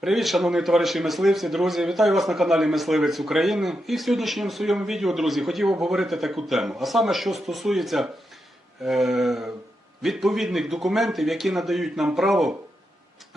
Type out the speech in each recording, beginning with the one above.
Привіт, шановні товариші мисливці, друзі! Вітаю вас на каналі Мисливець України. І в сьогоднішньому своєму відео, друзі, хотів обговорити таку тему. А саме, що стосується е, відповідних документів, які надають нам право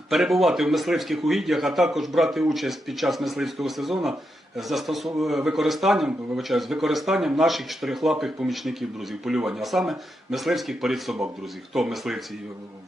перебувати в мисливських угіддях, а також брати участь під час мисливського сезону використанням, вибачаю, з використанням наших чотирихлапих помічників, друзі, в полюванні, а саме мисливських порід собак, друзі. Хто мисливці,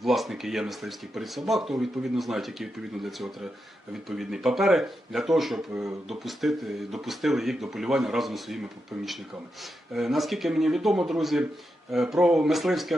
власники є мисливських порід собак, то відповідно знають, які відповідно для цього треба відповідні папери для того, щоб е, допустити, допустили їх до полювання разом з своїми помічниками. Е, Наскільки мені відомо, друзі, е, про мисливське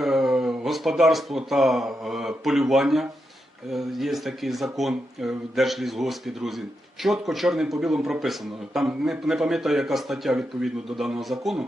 господарство та полювання. Є такий закон в Держлісгоспі, друзі. Чітко чорним по білому прописано. Там не, не пам'ятаю, яка стаття відповідно до даного закону,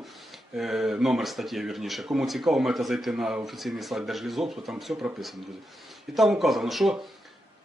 е, номер статті, вірніше. Кому цікаво, можете зайти на офіційний сайт Держлізобства, там все прописано, друзі. І там указано, що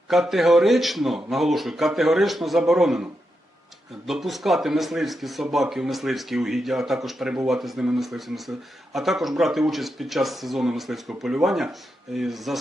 категорично, наголошую, категорично заборонено допускати мисливські собаки в мисливські угіддя, а також перебувати з ними мисливцями, а також брати участь під час сезону мисливського полювання з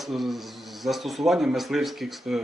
застосуванням мисливських е,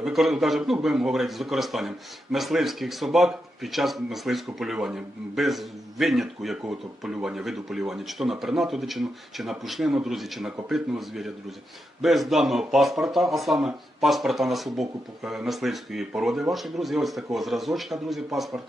ну, будемо говорити з використанням мисливських собак під час мисливського полювання, без винятку якого-то полювання, виду полювання, чи то на пернату дичину, чи на пушнину, друзі, чи на копитного звіря, друзі, без даного паспорта, а саме паспорта на собаку е, мисливської породи вашої, друзі, ось такого зразочка, друзі, паспорт.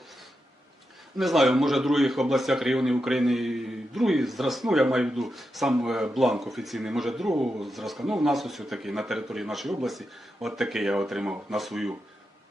Не знаю, може в других областях районів України і другі зразки, ну я маю в виду сам е, бланк офіційний, може другого зразка. Ну, в нас ось такий на території нашої області, от такий я отримав на свою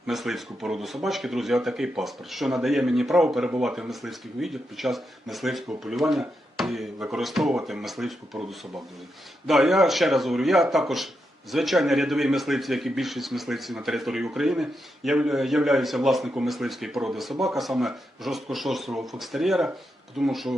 мисливську породу собачки, друзі, от такий паспорт, що надає мені право перебувати в мисливських відділах під час мисливського полювання і використовувати мисливську породу собак, друзі. Да, я ще раз говорю, я також Звичайно, рядовий мисливці, як і більшість мисливців на території України, яв- являюся власником мисливської породи собак, а саме жорсткошорстового фокстер'єра, тому що,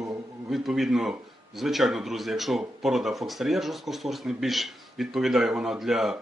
відповідно, звичайно, друзі, якщо порода фокстер'єр жорсткошорстний, більш відповідає вона для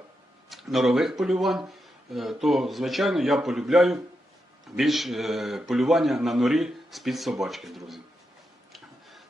норових полювань, то, звичайно, я полюбляю більш е, полювання на норі з-під собачки, друзі.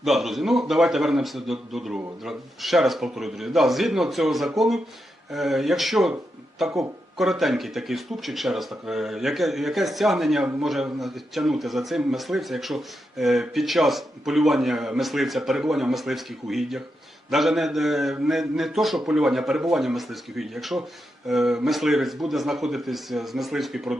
Да, друзі, ну давайте вернемося до, до другого. Ще раз повторюю, друзі. Да, згідно цього закону, е, якщо тако коротенький такий ступчик, ще раз так, е, яке, яке стягнення може тягнути за цим мисливця, якщо е, під час полювання мисливця, перебування в мисливських угіддях, навіть не, е, не, не то, що полювання, а перебування в мисливських угіддях, якщо е, мисливець буде знаходитися з мисливської пород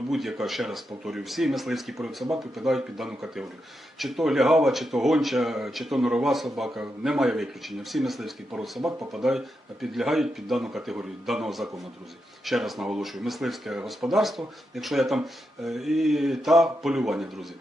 будь-яка, ще раз повторюю, всі мисливські пород собак підпадають під дану категорію. Чи то лягава, чи то гонча, чи то норова собака, немає виключення. Всі мисливські пород собак попадають, підлягають під дану категорію даного закону, друзі. Ще раз наголошую, мисливське господарство, якщо я там, е, і та полювання, друзі.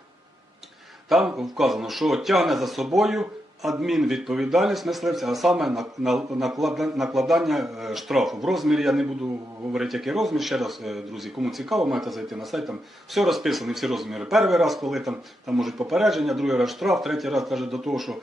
Там вказано, що тягне за собою адмінвідповідальність мисливця, а саме на- на- наклада- накладання е, штрафу. В розмірі я не буду говорити, який розмір. Ще раз, е, друзі, кому цікаво, маєте зайти на сайт. Там все розписано, всі розміри. Перший раз, коли там, там можуть попередження, другий раз штраф, третій раз каже до того, що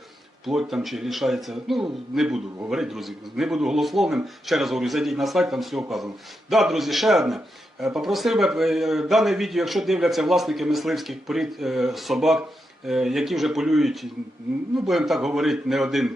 вплоть там чи рішається. Ну, не буду говорити, друзі, не буду голословним. Ще раз говорю, зайдіть на сайт, там все вказано. Да, друзі, ще одне. Е, Попросив би дане відео, якщо дивляться власники мисливських порід собак, які вже полюють, ну будемо так говорити, не один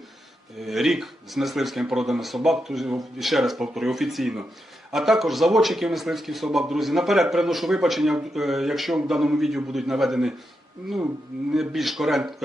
е, рік з мисливськими породами собак, ще раз повторюю, офіційно. А також заводчиків мисливських собак, друзі. Наперед приношу вибачення, е, якщо в даному відео будуть наведені ну, не більш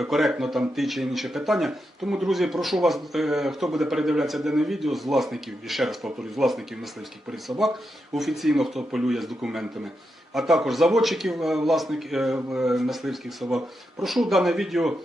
коректно там ті чи інші питання. Тому, друзі, прошу вас, е, хто буде передивлятися дане відео з власників, і ще раз повторюю, з власників мисливських порід собак, офіційно хто полює з документами, а також заводчиків е, власник е, е, мисливських собак. Прошу дане відео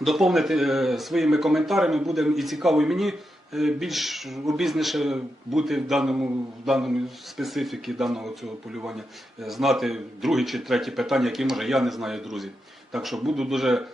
доповнити своїми коментарями, буде і цікаво і мені більш обізніше бути в даному, в даному специфіки даного цього полювання, знати другі чи треті питання, які може я не знаю, друзі. Так що буду дуже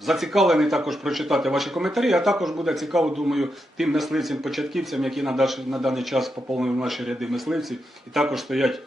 зацікавлений також прочитати ваші коментарі, а також буде цікаво, думаю, тим мисливцям-початківцям, які на, даний час поповнили наші ряди мисливців і також стоять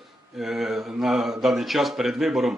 на даний час перед вибором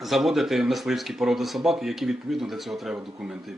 заводити мисливські породи собак, які відповідно до цього треба документи.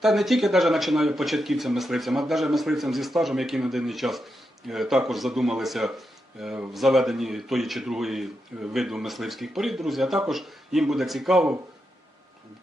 Та не тільки навіть починаю початківцям мисливцям, а навіть мисливцям зі стажем, які на даний час е, також задумалися е, в заведенні тої чи другої е, виду мисливських порід, друзі, а також їм буде цікаво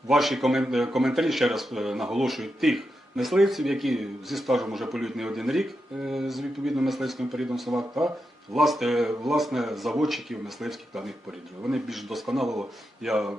ваші е, коментарі, ще раз е, наголошую, тих мисливців, які зі стажем вже полюють не один рік е, з відповідним мисливським періодом собак, та власне, власне заводчиків мисливських даних порід. Вони більш досконало, я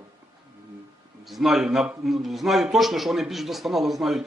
знаю, на- знаю точно, що вони більш досконало знають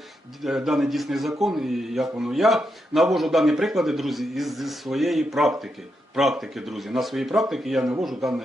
е, даний дійсний закон і як воно. Я навожу дані приклади, друзі, із своєї практики. Практики, друзі. На своїй практиці я навожу дані,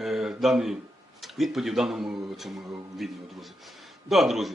е, дані відповіді в даному цьому відео, друзі. Да, друзі.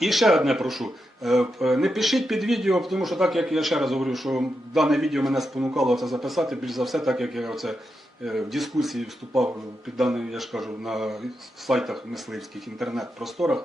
І ще одне прошу. Е, Не пишіть під відео, тому що так як я ще раз говорю, що дане відео мене спонукало це записати, більш за все, так як я оце е, в дискусії вступав під даним, я ж кажу, на сайтах мисливських, інтернет-просторах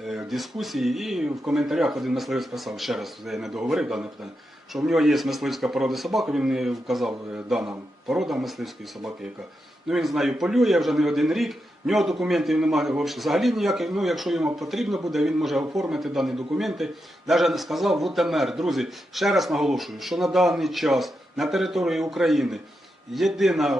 е, дискусії, і в коментарях один мисливець писав, ще раз я не договорив дане питання, що в нього є мисливська порода собака, він не вказав е, дана порода мисливської собаки, яка ну він з нею полює вже не один рік. В нього документів немає взагалі ніяких. Ну, якщо йому потрібно буде, він може оформити дані документи. Навіть сказав в УТМР. Друзі, ще раз наголошую, що на даний час на території України єдина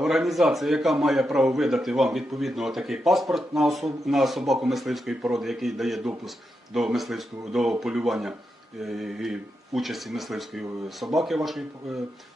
організація, яка має право видати вам відповідно такий паспорт на особ- на собаку мисливської породи, який дає допуск до мисливського до полювання участі мисливської собаки вашої е,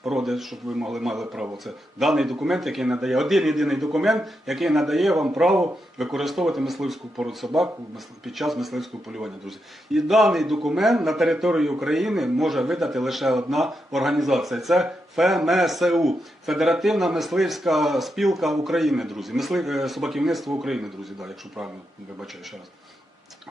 породи, щоб ви могли мали право. Це даний документ, який надає один єдиний документ, який надає вам право використовувати мисливську породу собак під час мисливського полювання, друзі. І даний документ на території України може видати лише одна організація. Це ФМСУ, Федеративна мисливська спілка України, друзі. Мисли... е, Собаківництво України, друзі, да, якщо правильно вибачаю ще раз.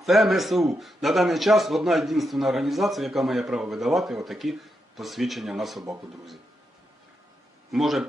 ФМСУ на даний час одна єдинственна організація, яка має право видавати отакі посвідчення на собаку, друзі. Може,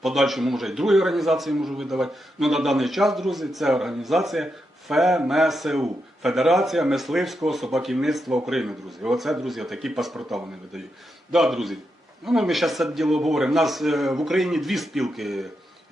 подальшому може і другі організації можуть видавати. Ну на даний час, друзі, це організація ФМСУ, Федерація мисливського собаківництва України, друзі. Оце, друзі, такі паспорта вони видають. Да, друзі. Ну, ми зараз це діло обговоримо. У нас е, в Україні дві спілки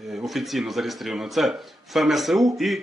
е, офіційно зареєстровані. Це ФМСУ і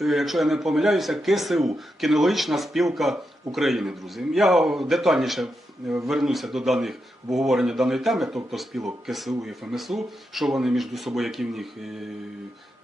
якщо я не помиляюся, КСУ кінологічна спілка України, друзі. Я детальніше е, вернуся до даних обговорення даної теми, тобто спілок КСУ і ФМСУ, що вони між собою, які в них е,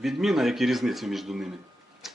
відміна, які різниці між ними,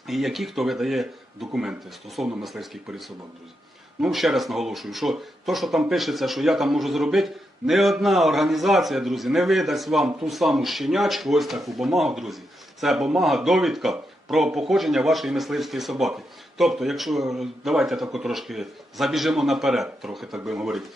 і які хто видає документи стосовно мисливських порід собак, друзі. Ну, ще раз наголошую, що то, що там пишеться, що я там можу зробити, не одна організація, друзі, не видасть вам ту саму щенячку, ось таку бумагу, друзі. Це бумага, довідка про походження вашої мисливської собаки. Тобто, якщо давайте тако трошки забіжимо наперед, трохи так би говорити.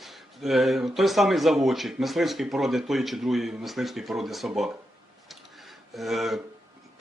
Е, Той самий заводчик мисливської породи тої чи другої мисливської породи собак.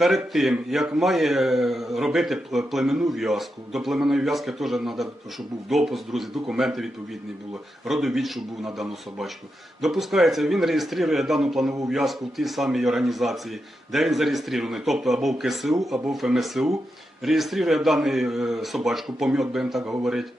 Перед тим, як має робити пле- племенну в'язку, до племенної в'язки теж треба, щоб був допуск, друзі, документи відповідні були, родовід, щоб був на дану собачку. Допускається, він реєструє дану планову в'язку в тій самій організації, де він зареєстрований, тобто або в КСУ, або в ФМСУ, реєструє дану е, собачку, пом'ят, будемо так говорити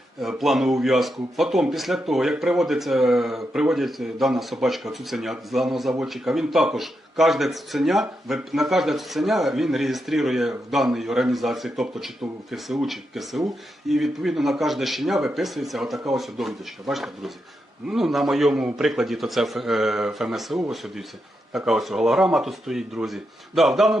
планову в'язку. Потім, після того, як приводиться, приводять дана собачка цуценя з даного заводчика, він також кожне цуценя, на кожне цуценя він реєструє в даній організації, тобто чи то в ФСУ, чи в КСУ, і відповідно на кожне щеня виписується отака ось довідочка. Бачите, друзі? Ну, на моєму прикладі то це Ф- е, ФМСУ, ось дивіться. Така ось голограма тут стоїть, друзі. Да, в дану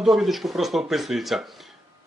довідочку просто вписується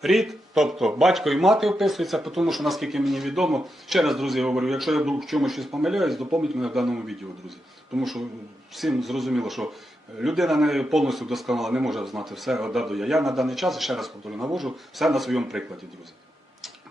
рід, тобто батько і мати описуються, тому що, наскільки мені відомо, ще раз, друзі, говорю, якщо я вдруг в чомусь щось помиляюсь, доповніть мене в даному відео, друзі. Тому що всім зрозуміло, що людина не повністю досконала не може знати все «А» я. Я на даний час, ще раз повторю, навожу все на своєму прикладі, друзі.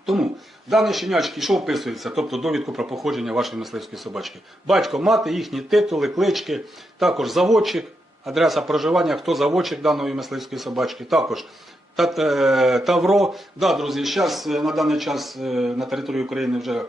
Тому дані щенячки, що вписується, тобто довідку про походження вашої мисливської собачки. Батько, мати, їхні титули, клички, також заводчик, адреса проживання, хто заводчик даної мисливської собачки, також та, Тавро. Да, друзі, зараз на даний час е, на території України вже е,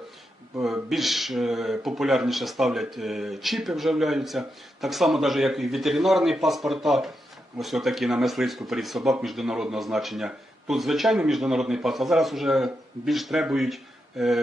більш е, популярніше ставлять е, чіпи, вживляються. Так само, навіть як і ветеринарні паспорта, ось отакі на мисливську перед собак міжнародного значення. Тут звичайний міжнародний паспорт, а зараз вже більш требують е,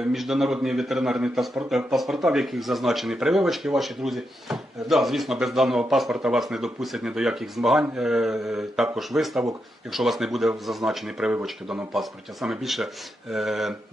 міжнародні ветеринарні паспорта, е, в яких зазначені прививочки ваші друзі. Е, Да, звісно, без даного паспорта вас не допустять ні до яких змагань, е, е, також виставок, якщо у вас не буде зазначені прививочки в даному паспорті. Саме більше е,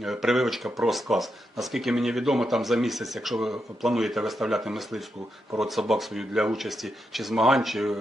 е, прививочка про сказ. Наскільки мені відомо, там за місяць, якщо ви плануєте виставляти мисливську пород собак свою для участі чи змагань, чи е,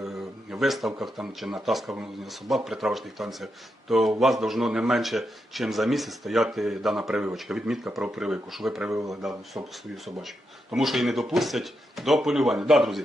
виставках, там, чи на таскуванні собак при травочних танцях, то у вас должно не менше, ніж за місяць стояти дана прививочка, відмітка про прививку, що ви прививили дану свою собачку. Тому що її не допустять до полювання. Да, друзі.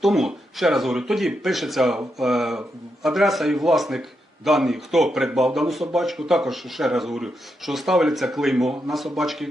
Тому, ще раз говорю, тоді пишеться е, адреса і власник даний, хто придбав дану собачку. Також ще раз говорю, що ставиться клеймо на собачки.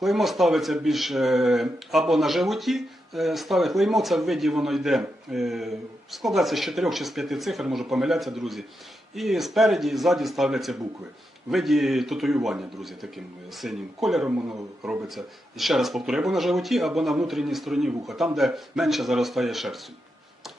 Клеймо ставиться більш е, або на животі, е, ставить клеймо, це в виді воно йде, е, складається з 4 чи з 5 цифр, можу помилятися, друзі. І спереді і ззаді ставляться букви. В виді татуювання, друзі, таким синім кольором воно робиться. І ще раз повторюю, або на животі, або на внутрішній стороні вуха, там, де менше заростає шерстю.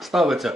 Ставиться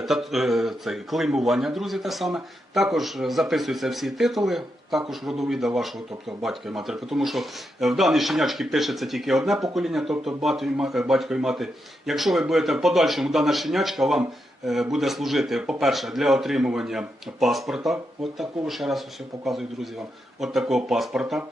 та, е, це, клеймування, друзі, те саме. Також е, записуються всі титули, також родовіда вашого, тобто батька і матері. Тому що е, в даній щенячці пишеться тільки одне покоління, тобто батько і е, мати. Якщо ви будете в подальшому, дана щенячка вам е, буде служити, по-перше, для отримування паспорта. От такого, ще раз ось показую, друзі, вам. От такого паспорта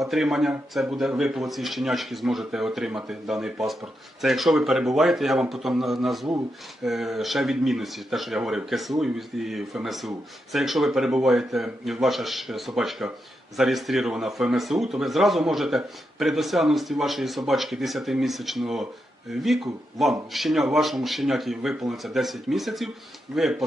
отримання. Це буде ви по цій щенячці зможете отримати даний паспорт. Це якщо ви перебуваєте, я вам потім назву е, ще відмінності, те, що я говорив, КСУ і ФМСУ. Це якщо ви перебуваєте, ваша ж собачка зареєстрована в ФМСУ, то ви зразу можете при досягнутості вашої собачки 10-місячного віку, вам щеня, вашому щеняті виповниться 10 місяців, ви по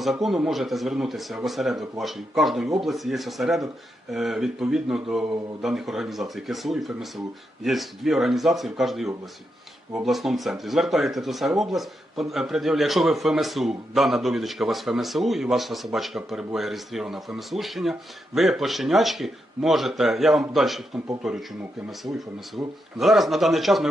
закону можете звернутися в осередок вашої. В кожній області є осередок е, відповідно до даних організацій КСУ і ФМСУ. Є дві організації в кожній області. В обласному центрі. Звертаєте до себе область, е, якщо ви ФМСУ, дана довідочка у вас ФМСУ, і ваша собачка перебуває реєстрована в ФМСУ щеня, ви по щенячки можете, я вам далі потім повторю, чому КМСУ і ФМСУ. Зараз на даний час ми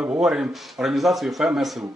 обговорюємо організацію ФМСУ.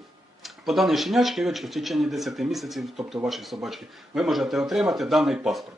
По даній щенячці в течение 10 місяців, тобто вашої собачки, ви можете отримати даний паспорт.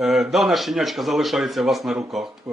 Е, Дана щенячка залишається у вас на руках, е,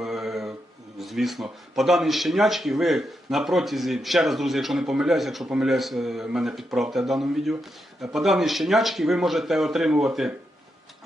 звісно. По даній щенячці ви на протязі, ще раз, друзі, якщо не помиляюсь, якщо помиляюсь, е, мене підправте в даному відео. Е, По даній щенячці ви можете отримувати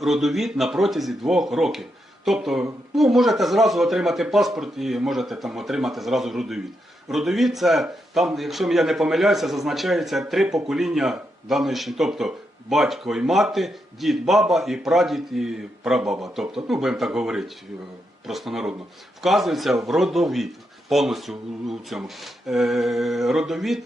родовід на протязі двох років. Тобто, ну, можете зразу отримати паспорт і можете там отримати зразу родовід. Родовід це там, якщо я не помиляюся, зазначається три покоління даної ще. Тобто батько і мати, дід, баба і прадід і прабаба. Тобто, ну будемо так говорити е, простонародно. Вказується в родовід повністю у- цьому. Е, родовід,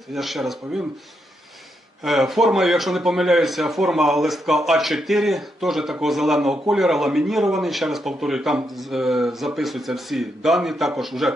я ще раз повім. Е, Форма, якщо не помиляюся, форма листка А4, теж такого зеленого кольору, ламінірований. Ще раз повторюю, там записуються всі дані. Також вже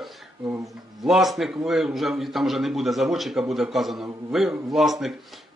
власник, ви вже там вже не буде заводчика, буде вказано ви власник.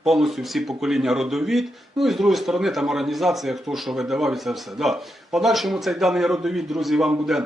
Повністю всі покоління родовід. Ну і з другої сторони, там організація, хто що видавав і це все. Да. Подальшому цей даний родовід, друзі, вам буде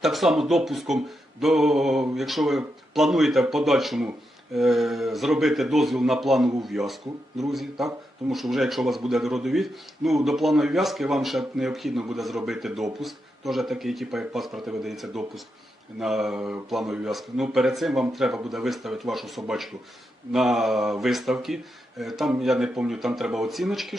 так само допуском до, якщо ви плануєте в подальшому е, зробити дозвіл на планову в'язку, друзі, так? тому що вже якщо у вас буде родовід, ну до планової в'язки вам ще необхідно буде зробити допуск, теж такий, типу, як паспорти видається допуск на планові в'язку. Ну перед цим вам треба буде виставити вашу собачку на виставки. Е, Там я не пам'ятаю, там треба оціночки,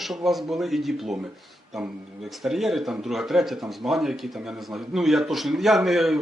щоб у вас були, і дипломи. Там екстер'єри, там друга, третя, там змагання, які там, я не знаю. Ну я точно я не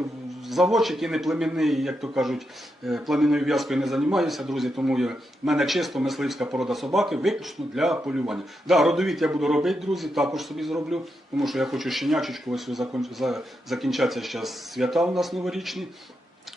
заводчик і не племінний, як то кажуть, е, племінною в'язкою не займаюся, друзі, тому я, в мене чисто мисливська порода собаки, виключно для полювання. Да, родовід я буду робити, друзі, також собі зроблю, тому що я хочу щенячечку, ось закінчаться зараз свята у нас новорічні.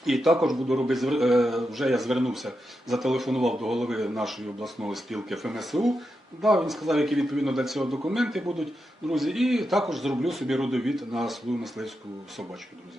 І також буду робити, е, вже я звернувся, зателефонував до голови нашої обласної спілки ФМСУ. Да, він сказав, які відповідно до цього документи будуть, друзі, і також зроблю собі родовід на свою мисливську собачку, друзі.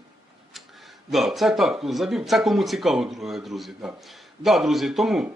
Да, це так, забів. Це кому цікаво, друзі. Да. Да, друзі, тому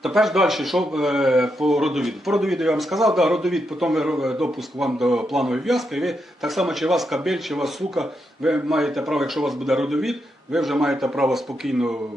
тепер далі, що е, по родовіду. По родовіду я вам сказав, да, родовід, потім допуск вам до планової в'язки, і ви так само, чи у вас кабель, чи у вас сука, ви маєте право, якщо у вас буде родовід, ви вже маєте право спокійно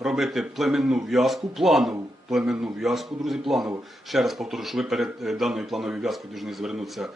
робити племенну в'язку, планову племенну в'язку, друзі, планову. Ще раз повторю, що ви перед е, даною плановою в'язкою повинні звернутися е,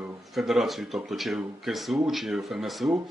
в федерацію, тобто чи в КСУ, чи в ФМСУ,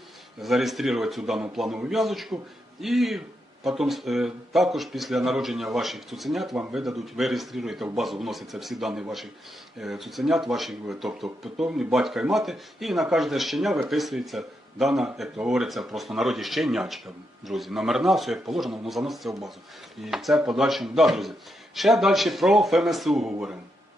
зареєструвати цю дану планову в'язочку і потім е, також після народження ваших цуценят вам видадуть, ви реєструєте в базу, вносяться всі дані ваших е, цуценят, ваших, е, тобто питомні, батька і мати, і на кожне щеня виписується дана, як то говориться, просто народі щенячка, друзі. Номерна, все як положено, воно заноситься в базу. І це в подальшому. Да, друзі. Ще далі про ФМСУ говоримо.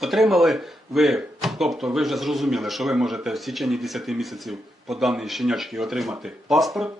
Отримали ви, тобто ви вже зрозуміли, що ви можете в течение 10 місяців по даній щенячці отримати паспорт.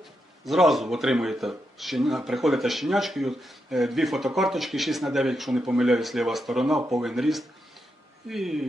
Зразу отримуєте приходите з щенячкою, е, дві фотокарточки 6 на 9, якщо не помиляюсь, ліва сторона, повен ріст. І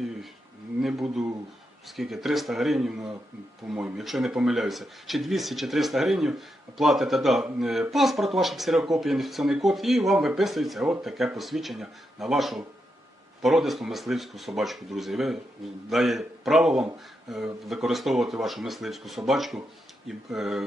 не буду скільки 300 гривень, по-моєму, якщо не помиляюся, чи 200, чи 300 гривень платите да, е, паспорт, ваш ксерокопія, ідентифікаційний код, і вам виписується от таке посвідчення на вашу породисту мисливську собачку, друзі. Ви дає право вам е, використовувати вашу мисливську собачку і, е,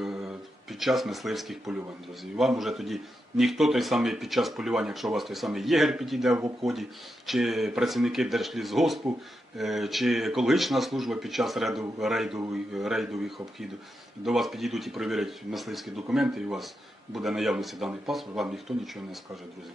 під час мисливських полювань, друзі. І вам уже тоді ніхто той самий під час полювання, якщо у вас той самий єгер підійде в обході, чи працівники Держлісгоспу, е, чи екологічна служба під час рейду, рейду, рейдових обхідів, до вас підійдуть і перевірять мисливські документи, і у вас буде наявності даний паспорт, вам ніхто нічого не скаже, друзі.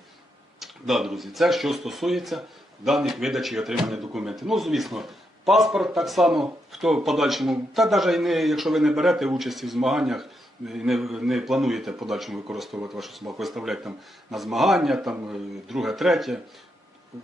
Да, друзі, це що стосується даних видачі і отримання документів. Ну, звісно, паспорт так само, хто в подальшому, та навіть не, якщо ви не берете участі в змаганнях, не, не плануєте в подальшому використовувати вашу собаку, виставляти там на змагання, там е, друге, третє,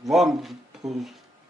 вам е,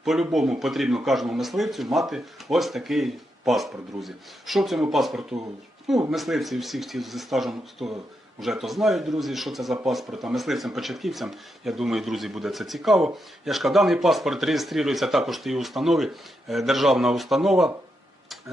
по-любому потрібно кожному мисливцю мати ось такий паспорт, друзі. Що в цьому паспорту? Ну, мисливці всіх всі зі стажем, хто вже то знають, друзі, що це за паспорт. А мисливцям, початківцям, я думаю, друзі, буде це цікаво. Я ж кажу, даний паспорт реєструється також в тій установі, е, державна установа.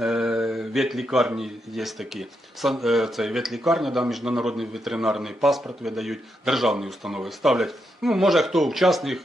Е, ветлікарні є такі. Е, Це ветлікарня, да, міжнародний ветеринарний паспорт видають, державні установи ставлять. Ну, може хто в частних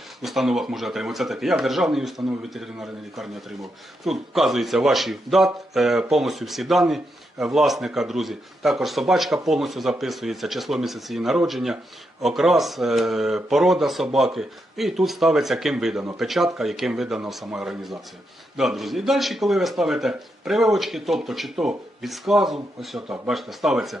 установах може отримати. Це таке. Я в державній установі ветеринарної лікарні отримав. Тут вказуються ваші дат, е, повністю всі дані власника, друзі. Також собачка повністю записується, число місяця її народження, окрас, е, порода собаки. І тут ставиться, ким видано печатка і ким видано сама організація. Да, друзі. І далі, коли ви ставите прививочки, тобто чи то від сказу, ось отак, бачите, ставиться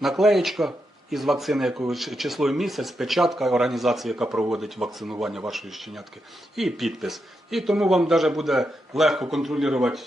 наклеєчка із вакцини, якої ч- число місяць, печатка організації, яка проводить вакцинування вашої щенятки, і підпис. І тому вам навіть буде легко контролювати,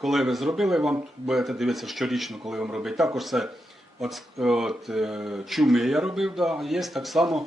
коли ви зробили, вам будете дивитися щорічно, коли вам робить. Також це от, от е, чуми я робив, да, є так само.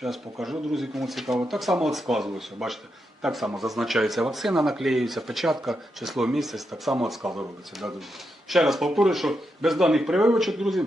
Зараз покажу, друзі, кому цікаво. Так само от сказу, бачите. Так само зазначається вакцина, наклеюється, печатка, число місяць, так само от робиться. Да, друзі. Ще раз повторюю, що без даних прививочок, друзі,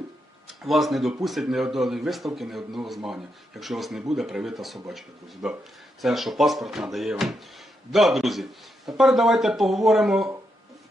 вас не допустять ні одної виставки, ні одного змагання, якщо у вас не буде привита собачка, друзі. Да. Це що паспорт надає вам. Да, друзі. Тепер давайте поговоримо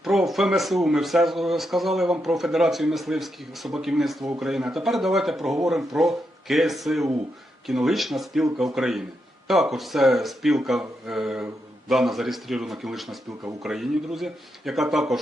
про ФМСУ. Ми все сказали вам про Федерацію мисливських собаківництва України. Тепер давайте проговоримо про КСУ Кінологічна спілка України. Також це спілка, е, дана зареєстрована кінологічна спілка в Україні, друзі, яка також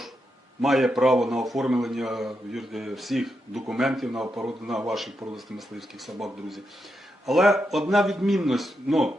має право на оформлення е, всіх документів на, ваших породистих мисливських собак, друзі. Але одна відмінність, ну,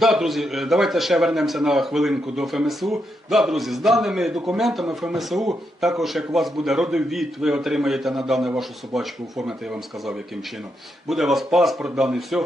Да, друзі, е, давайте ще вернемося на хвилинку до ФМСУ. Да, друзі, з даними документами ФМСУ, також як у вас буде родовід, ви отримаєте на дане вашу собачку, оформити, я вам сказав, яким чином. Буде у вас паспорт даний, все.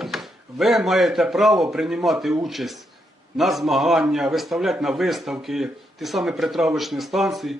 Ви маєте право приймати участь на змагання, виставляти на виставки, ті самі притравочні станції,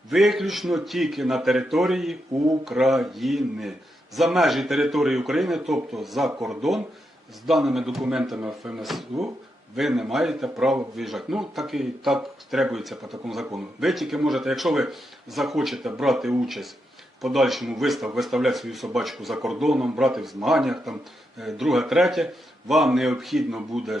виключно тільки на території України. За межі території України, тобто за кордон, з даними документами ФМСУ ви не маєте права виїжджати. Ну, так і так требується по такому закону. Ви тільки можете, якщо ви захочете брати участь в подальшому вистав, виставляти свою собачку за кордоном, брати в змаганнях, там, е, друге, третє, вам необхідно буде,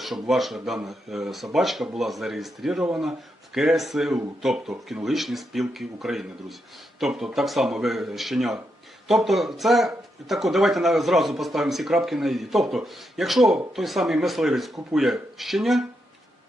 щоб ваша дана е, собачка була зареєстрована в КСУ, тобто в кінологічній спілки України, друзі. Тобто так само ви щеня Тобто, це тако, давайте на- зразу поставимо всі крапки на «і». Тобто, якщо той самий мисливець купує щеня,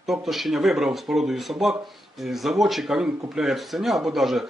тобто щеня вибрав з породою собак, е, заводчика, він купляє щеня або навіть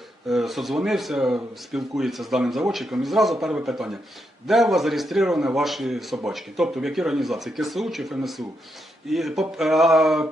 содзвонився, спілкується з даним заводчиком. І зразу перше питання: де у вас зареєстровані ваші собачки? Тобто в якій організації КСУ чи ФМСУ? І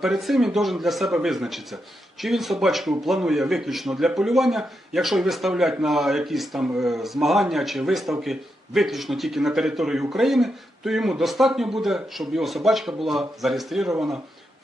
перед цим він должен для себе визначитися, чи він собачку планує виключно для полювання, якщо й виставлять на якісь там е, змагання чи виставки виключно тільки на території України, то йому достатньо буде, щоб його собачка була зареєстрована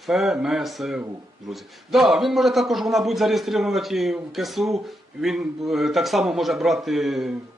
ФМСУ, друзі. Да, він може також вона буде зареєструвати в КСУ. Він е, так само може брати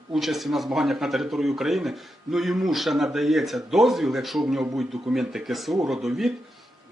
участь на змаганнях на території України. Ну йому ще надається дозвіл, якщо в нього будуть документи КСУ, родовід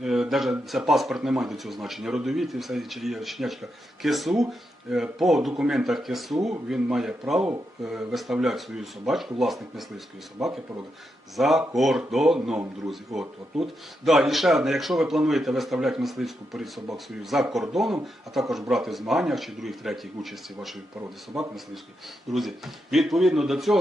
е, даже це паспорт не має до цього значення, родовід і все є щенячка КСУ, е, по документах КСУ він має право е, виставляти свою собачку, власник мисливської собаки породи, за кордоном, друзі. От, отут. Да, і ще одне, якщо ви плануєте виставляти мисливську порід собак свою за кордоном, а також брати в змаганнях чи других третіх участі вашої породи собак мисливської, друзі, відповідно до цього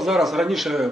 зараз раніше.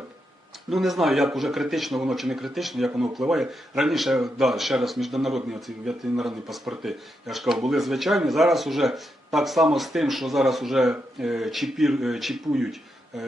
Ну не знаю, як уже критично воно чи не критично, як воно впливає. Раніше, да, ще раз, міжнародні оці ветеринарні паспорти, я ж кажу, були звичайні. Зараз уже так само з тим, що зараз уже е, чіпір, е, чіпують е,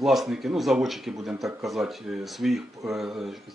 власники, ну заводчики, будемо так казати, е, своїх е,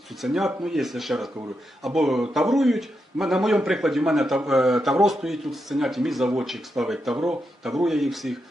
цуценят, ну є, я ще раз говорю, або таврують. На моєму прикладі в мене тав- е, тавро стоїть у цуценяті, мій заводчик ставить тавро, таврує їх всіх.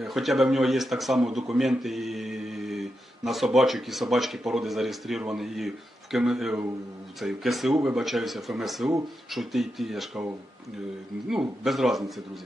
Е, Хоча б в нього є так само документи і на собачок, і собачки породи зареєстровані і в, КМ, е, в, цей, в КСУ, вибачаюся, в МСУ, що ти, ти, я ж кажу, е, ну, без різниці, друзі.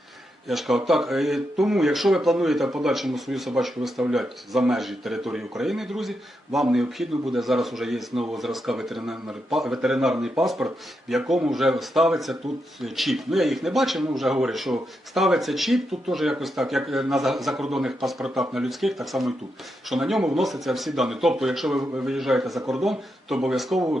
Я ж кажу, так, е, тому, якщо ви плануєте в подальшому свою собачку виставляти за межі території України, друзі, вам необхідно буде, зараз вже є нового зразка ветеринарний, ветеринарний паспорт, в якому вже ставиться тут е, чіп. Ну я їх не бачив, ну вже говорять, що ставиться чіп, тут теж якось так, як е, на закордонних паспортах на людських, так само і тут. Що на ньому вносяться всі дані. Тобто, якщо ви виїжджаєте за кордон, то обов'язково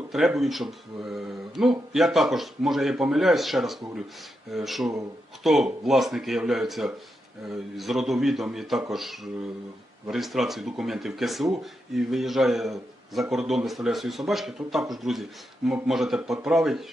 требують, щоб, ну, я також, може я помиляюсь, ще раз говорю, що хто власники являються е, з родовідом і також е, в реєстрації документів КСУ і виїжджає за кордон, виставляє свої собачки, то також, друзі, можете підправити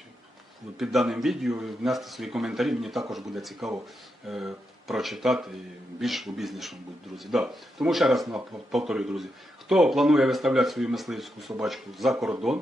під даним відео і внести свої коментарі. Мені також буде цікаво е, прочитати і більш обізнішим будуть, друзі. Да. Тому ще раз повторюю, друзі, хто планує виставляти свою мисливську собачку за кордон,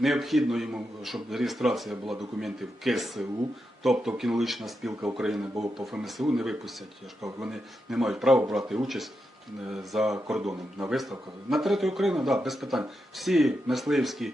Необхідно йому, щоб реєстрація була документів КСУ, тобто кінологічна спілка України, бо по ФМСУ не випустять. Я ж кажу, вони не мають права брати участь е, за кордоном на виставках. На території України, да, без питань. Всі мисливські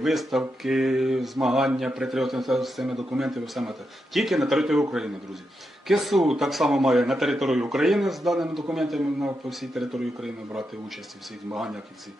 виставки, змагання, патріотичні з цими документами, все мати. Тільки на території України, друзі. КСУ так само має на території України з даними документами на по всій території України брати участь у всіх змаганнях і всі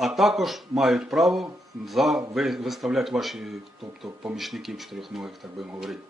а також мають право за виставляти ваші, тобто помічників чотирьохногих, так би говорити,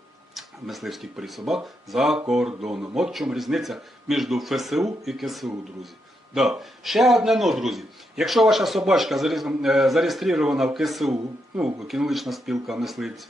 мисливських порід собак за кордоном. От в чому різниця між ФСУ і КСУ, друзі. Да. Ще одне но, друзі. Якщо ваша собачка е, зареєстрована в КСУ, ну, кінологічна спілка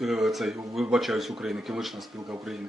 е, цей, вибачаюсь, України, кінологічна спілка України,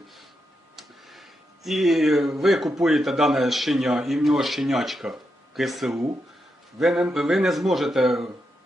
і ви купуєте дане щеня, і в нього щенячка КСУ, ви не, ви не зможете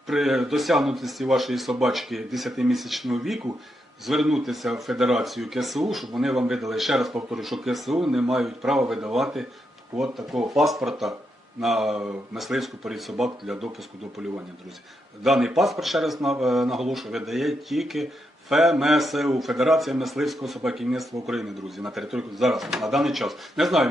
при досягнутості вашої собачки 10-місячного віку звернутися в Федерацію КСУ, щоб вони вам видали. Ще раз повторюю, що КСУ не мають права видавати от такого паспорта на мисливську порід собак для допуску до полювання, друзі. Даний паспорт, ще раз е, наголошую, видає тільки ФМСУ, Федерація мисливського собаківництва України, друзі, на території зараз, на даний час. Не знаю,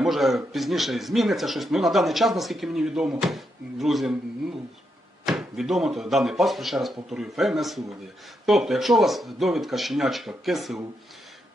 може пізніше зміниться щось. Ну на даний час, наскільки мені відомо, друзі, ну відомо, то даний паспорт, ще раз повторюю, ФМСУ. Тобто, якщо у вас довідка щенячка КСУ,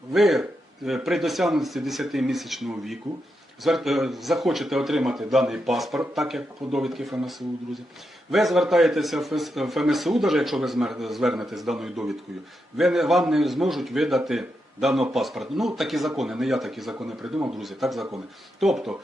ви е, при досягненні 10-місячного віку е, захочете отримати даний паспорт, так як по довідки ФМСУ, друзі. Ви звертаєтеся в ФМСУ, навіть якщо ви звернетесь з даною довідкою, ви вам не зможуть видати даного паспорт. Ну, такі закони, не я такі закони придумав, друзі, так закони. Тобто,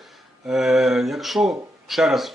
е, якщо ще раз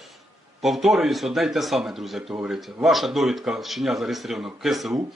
повторююсь, одне й те саме, друзі, як то говориться, ваша довідка щеня зареєстрована в КСУ,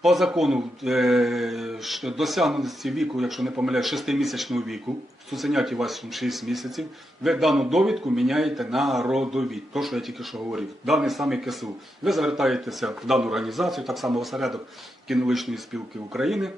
по закону е, досягненості віку, якщо не помиляюсь, 6-місячного віку, цуценяті вас 6 місяців, ви дану довідку міняєте на родовід. То, що я тільки що говорив, даний самий КСУ. Ви звертаєтеся в дану організацію, так само в осередок кінологічної спілки України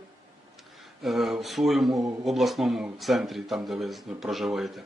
е, в своєму обласному центрі, там де ви проживаєте,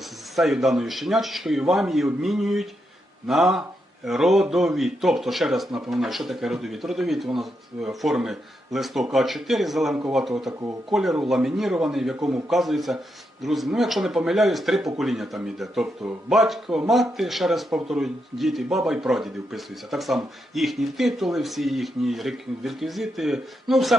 з цією даною щенячечкою вам її обмінюють на родовід. Тобто, ще раз напоминаю, що таке. Родовід воно е, форми листок А4 зеленкуватого такого кольору, ламінірований, в якому вказується, друзі, ну якщо не помиляюсь, три покоління там йде. Тобто батько, мати, ще раз повторюю, діти, баба і прадіди вписуються. Так само їхні титули, всі їхні реквізити, ну все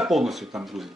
повністю там, друзі.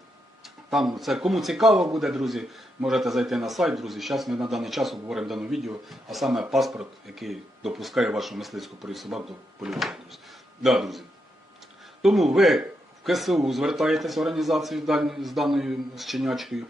Там це кому цікаво буде, друзі, можете зайти на сайт, друзі. Зараз ми на даний час обговоримо дане відео, а саме паспорт, який допускає вашу мисливську порід собак до полювання, друзі. Да, друзі. Тому ви в КСУ звертаєтесь в організацію з даною щенячкою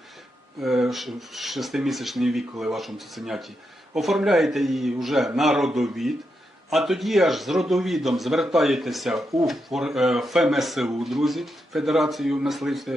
е, в шестимісячний вік, коли вашому цуценяті, оформляєте її вже на родовід, а тоді аж з родовідом звертаєтеся у е, ФМСУ, друзі, Федерацію е,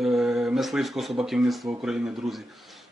мисливського собаківництва України, друзі.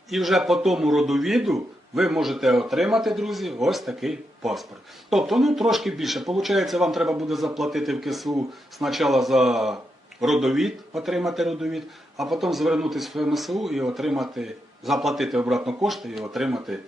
І вже по тому родовіду ви можете отримати, друзі, ось такий паспорт. Тобто, ну трошки більше. Получається, вам треба буде заплатити в КСУ спочатку за родовід, отримати родовід, а потім звернутися в ФМСУ і отримати, заплатити обратно кошти і отримати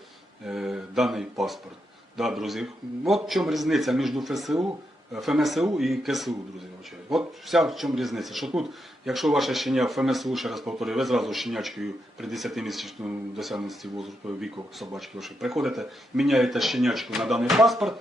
е, даний паспорт. Да, друзі. От в чому різниця між ФСУ, е, ФМСУ і КСУ, друзі. От вся в чому різниця. Що тут, якщо ваше щеня в ФМСУ, ще раз повторюю, ви зразу щенячкою при 10-місячному досягненні возрасту віку собачки вашої приходите, міняєте щенячку на даний паспорт.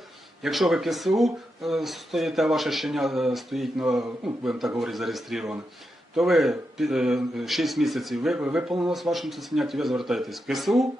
Якщо ви КСУ е, стоїте, ваше щеня е, стоїть на, ну, будемо так говорити, зареєстроване, то ви 6 місяців ви, виповнилось в вашому цуценяті, ви звертаєтесь в КСУ,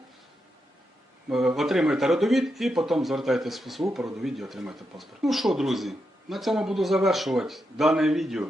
отримуєте родовід і потім звертаєтесь в ФСУ по родовіді отримаєте паспорт. Ну що, друзі, на цьому буду завершувати дане відео.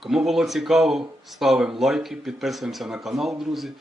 Кому було цікаво, ставимо лайки, підписуємося на канал, друзі.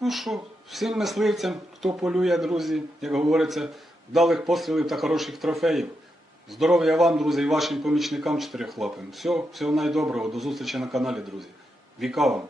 Ну що, всім мисливцям, хто полює, друзі, як говориться, вдалих пострілів та хороших трофеїв. Здоров'я вам, друзі, і вашим помічникам чотирихлапим. Все, всього найдоброго, до зустрічі на каналі, друзі. Віка вам!